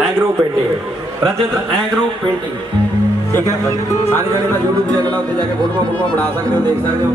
Agro painting Rajat agro painting ਠੀਕ ਹੈ ਸਾਰੇ ਜਣੇ ਦਾ YouTube ਚੈਨਲ ਆ ਉੱਤੇ ਜਾ ਕੇ ਫੋਟੋਆਂ ਫੋਟੋਆਂ ਬਣਾ ਸਕਦੇ ਹੋ ਦੇਖ ਸਕਦੇ ਹੋ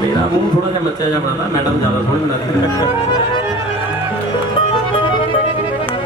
ਮੇਰਾ ਮੂੰਹ ਥੋੜਾ ਜਿਹਾ ਬੱਚਾ ਜਿਹਾ ਬਣਾਦਾ ਮੈਡਮ ਜ਼ਿਆਦਾ ਸੋਹਣੀ ਬਣਾਦੀ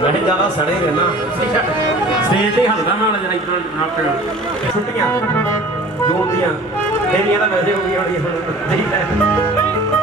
ਮੈਂ ਜ਼ਿਆਦਾ ਸੜੇ ਰਹਿਣਾ ਸਟੇਜ ਤੇ ਹੱਲਦਾ ਨਾਲ ਜਰਾ ਇੱਕ ਨਾਲ ਛੁੱਟੀਆਂ ਜੂਨ ਦੀਆਂ ਤੇਰੀਆਂ ਤਾਂ ਵੈਸੇ ਹੋ ਗਈਆਂ ਹੋਣੀਆਂ ਹੁਣ ਠੀਕ ਹੈ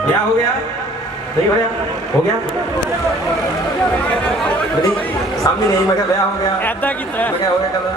ਵਿਆਹ ਹੋ ਗਿਆ ਹੋਇਆ? ਹੋ ਗਿਆ? ਨਹੀਂ ਸਾਹਮਣੇ ਨਹੀਂ ਮੈਂ ਕਿਹਾ ਵਿਆਹ ਹੋ ਗਿਆ। ਐਦਾਂ ਕੀਤਾ। ਮੈਂ ਕਿਹਾ ਹੋ ਗਿਆ ਕਰਦਾ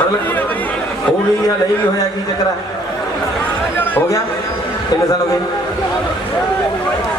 ਮਤਲਬ ਹੋ ਗਈ ਜਾਂ ਨਹੀਂ ਵੀ ਹੋਇਆ ਕੀ ਚੱਕਰ ਹੈ ਹੋ ਗਿਆ? ਕਿੰਨੇ ਸਾਲ ਹੋ ਗਏ?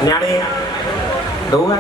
ਨਿਆਣੇ ਦੋ ਹੈ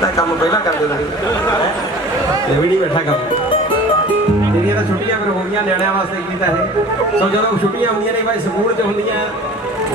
ਤਾਂ ਕੰਮ ਪਹਿਲਾਂ ਕਰਦੇ ਸੀ। ਇਹ ਵੀ ਨਹੀਂ ਬੈਠਾ ਕੰਮ। ਜਿਹੜੀਆਂ ਤਾਂ ਛੁੱਟੀਆਂ ਫਿਰ ਹੋ ਗਈਆਂ ਨਿਆਣਿਆਂ ਵਾਸਤੇ ਕੀਤਾ ਇਹ? ਸੋ ਜਦੋਂ ਛੁੱਟੀਆਂ ਹੁੰਦੀਆਂ ਨੇ ਭਾਈ ਸਕੂਲ 'ਚ ਹੁੰਦੀਆਂ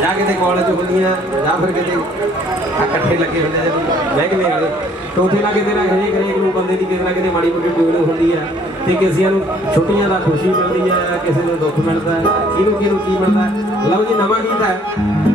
ਜਾਂ ਕਿਤੇ ਕਾਲਜ 'ਚ ਹੁੰਦੀਆਂ ਜਾਂ ਫਿਰ ਕਿਤੇ ਇਕੱਠੇ ਲੱਗੇ ਹੁੰਦੇ ਆ, ਮਹਿਕਮੇ ਵਾਲੇ। ਤੇ ਉੱਥੇ ਨਾ ਕਿਤੇ ਨਾ ਹਰੇਕ ਹਰੇਕ ਨੂੰ ਬੰਦੇ ਦੀ ਕਿਤੇ ਨਾ ਕਿਤੇ ਮਾੜੀ ਮੋਟੀ ਟਿਊਨ ਹੁੰਦੀ ਹੈ ਤੇ ਕਿਸੇ ਨੂੰ ਛੁੱਟੀਆਂ ਦਾ ਖੁਸ਼ੀ ਮਿਲਦੀ ਹੈ ਕਿਸੇ ਨੂੰ ਦੁੱਖ ਮਿਲਦਾ ਹੈ ਕਿਹਨੂੰ ਕਿਹਨੂੰ ਕੀ ਮਿਲਦਾ। ਲਓ ਜੀ, ਨਵਾਂ ਗੀਤ ਹੈ।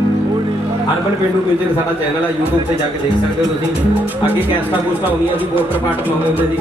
ਅਰਬਨ ਪੇਂਡੂ ਮਿਊਜ਼ਿਕ ਸਾਡਾ ਚੈਨਲ ਹੈ YouTube ਤੇ ਜਾ ਕੇ ਦੇਖ ਸਕਦੇ ਹੋ ਤੁਸੀਂ। ਅੱਗੇ ਕੈਸਟਾ ਕੂਸਟਾ ਹੁੰਦੀਆਂ ਸੀ ਪੋਸਟਰ ਪਾਟ ਲਾਉਂਦੇ ਹੁੰਦੇ ਸੀ।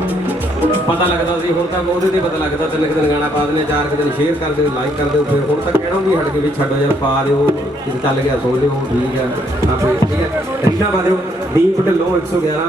ਪਤਾ ਲੱਗਦਾ ਸੀ, ਹੁਣ ਤਾਂ ਉਹਦੇ ਤੇ ਪਤਾ ਲੱਗਦਾ, ਤਿੰਨ ਕੁ ਦਿਨ ਗਾਣਾ ਪਾ ਦਿੰਦੇ ਚਾਰ ਕੁ ਦਿਨ ਸ਼ੇਅਰ ਕਰ ਦਿਓ ਲਾਈਕ ਕਰ ਦਿਓ ਫਿਰ ਹੁਣ ਤਾਂ ਕਹਿਣਾ ਵੀ ਹਟ ਕੇ ਵੀ ਛੱਡੋ ਯਾਰ ਪਾ ਦਿਓ ਕਿ ਚੱਲ ਗਿਆ, ਸੋ ਲਿਓ ਠੀਕ ਹੈ ਆਪੇ, ਠੀਕ ਹੈ ਰੀਨਾ ਪਾ ਦਿਓ, ਦੀਪ ਢਿੱਲੋਂ 111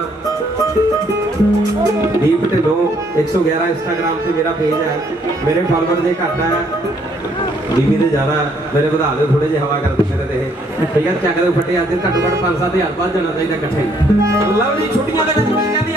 ਦੀਪ ਢਿੱਲੋਂ 111 ਇੰਸਟਾਗ੍ਰam ਤੇ ਮੇਰਾ ਪੇਜ ਹੈ ਮੇਰੇ ਫਾਲੋਅਰ ਦੇ ਘੱਟ ਹੈ ਬੀਬੀ ਦੇ ਜ਼ਿਆਦਾ ਮੇਰੇ ਵਧਾ ਦੇ ਥੋੜੇ ਜਿਹਾ ਹਵਾ ਕਰਦੇ ਦਿੰਦੇ ਤੇ ਇਹ। ਠੀਕ ਹੈ, ਚੱਕ ਦੇ ਫੱਟੇ, ਅੱਜ ਘੱਟੋ ਘੱਟ 5-7000 ਬਾਅਦ ਜਾਣਾ ਚਾਹੀਦਾ ਇਕੱਠੇ। ਹੀ ਲਓ ਜੀ ਛੁੱਟੀਆਂ ਦੇ ਵਿੱਚ ਕਹਿੰਦੀ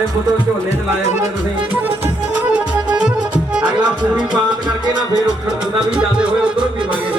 ਦੇ ਪੁੱਤੋਂ ਝੋਲੇ ਚ ਲਾਏ ਹੁੰਦੇ ਤੁਸੀਂ। ਅਗਲਾ ਪੂਰੀ ਬਾਤ ਕਰਕੇ ਨਾ ਫੇਰ ਉੱਠਣ ਦਿੰਦਾ ਵੀ ਜਾਂਦੇ ਹੋਏ ਉਧਰੋਂ ਪੀਵਾਂਗੇ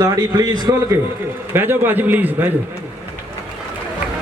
ਦਾੜੀ ਪਲੀਜ਼ ਖੋਲ ਕੇ। ਬਹਿ ਜਾਓ ਬਾਜੀ ਪਲੀਜ਼ ਬਹਿ ਜਾਓ।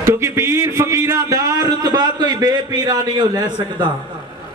ਕਿਉਂਕਿ ਪੀਰ ਫਕੀਰਾਂ ਦਾ ਰਤਬਾ ਕੋਈ ਬੇਪੀਰਾ ਨਹੀਂ ਉਹ ਲੈ ਸਕਦਾ।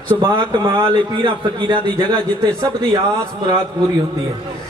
ਸੋ ਕਮਾਲ, ਇਹ ਪੀਰਾਂ ਫਕੀਰਾਂ ਦੀ ਜਗ੍ਹਾ ਜਿੱਥੇ ਸਭ ਦੀ ਆਸ ਮੁਰਾਦ ਪੂਰੀ ਹੁੰਦੀ ਹੈ।